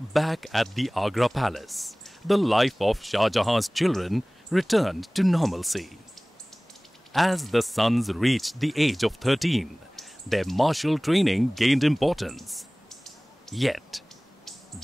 Back at the Agra Palace, the life of Shah Jahan's children returned to normalcy. As the sons reached the age of 13, their martial training gained importance. Yet,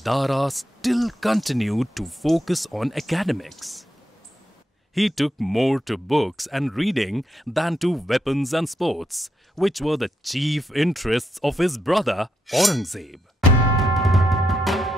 Dara still continued to focus on academics. He took more to books and reading than to weapons and sports, which were the chief interests of his brother Aurangzeb.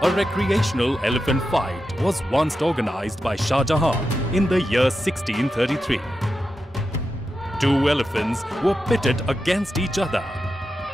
A recreational elephant fight was once organized by Shah Jahan in the year 1633. Two elephants were pitted against each other,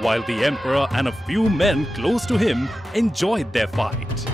while the emperor and a few men close to him enjoyed their fight.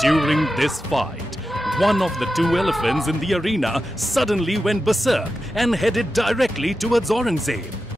During this fight, one of the two elephants in the arena suddenly went berserk and headed directly towards Aurangzeb.